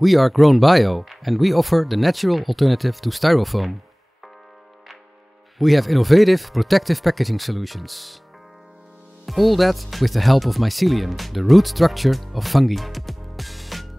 We are Grown Bio and we offer the natural alternative to styrofoam. We have innovative protective packaging solutions. All that with the help of mycelium, the root structure of fungi.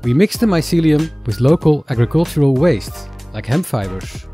We mix the mycelium with local agricultural waste, like hemp fibers,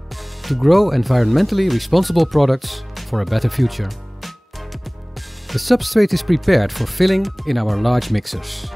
to grow environmentally responsible products for a better future. The substrate is prepared for filling in our large mixers.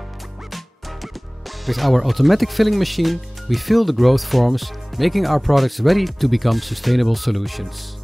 With our automatic filling machine, we fill the growth forms, making our products ready to become sustainable solutions.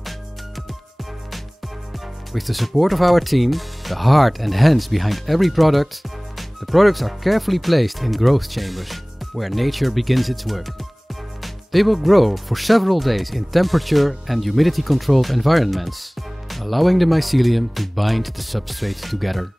With the support of our team, the heart and hands behind every product, the products are carefully placed in growth chambers, where nature begins its work. They will grow for several days in temperature and humidity controlled environments, allowing the mycelium to bind the substrate together.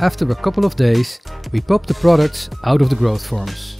After a couple of days, we pop the products out of the growth forms,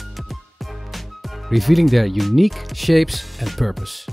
revealing their unique shapes and purpose.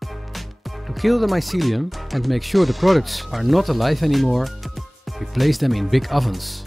To kill the mycelium and make sure the products are not alive anymore, we place them in big ovens.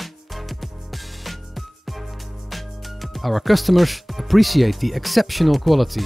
Our customers appreciate the exceptional quality,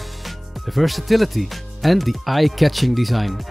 the versatility and the eye-catching design.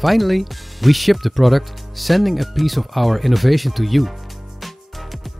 Finally, we ship the product, sending a piece of our innovation to you.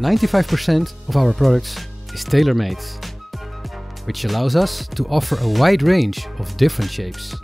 95% of our products is tailor-made, which allows us to offer a wide range of different shapes.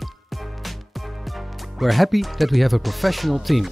We're happy that we have a professional team.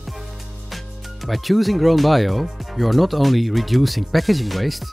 By choosing Grown Bio, you're not only reducing packaging waste,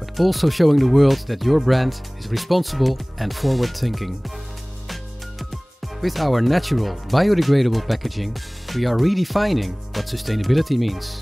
but also showing the world that your brand is responsible and forward-thinking. With our natural, biodegradable packaging, we are redefining what sustainability means.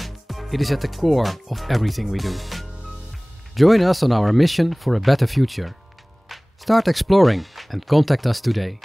It is at the core of everything we do. Join us on our mission for a better future. Start exploring and contact us today.